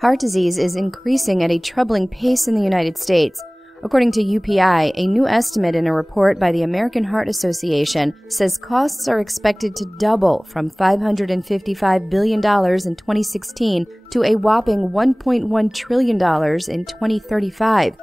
Heart disease is increasing at a troubling pace in the United States. According to UPI, a new estimate in a report by the American Heart Association says costs are expected to double from $555 billion in 2016 to a whopping $1.1 trillion in 2035.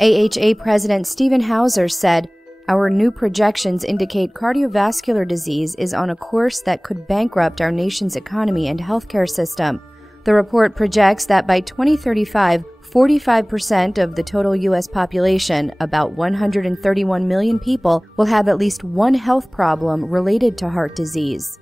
AHA President Steven Houser said, Our new projections indicate cardiovascular disease is on a course that could bankrupt our nation's economy and healthcare system. The report projects that by 2035, 45% of the total U.S. population, about 131 million people, will have at least one health problem related to heart disease.